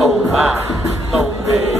cầu vàng cầu về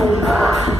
Oh, my God.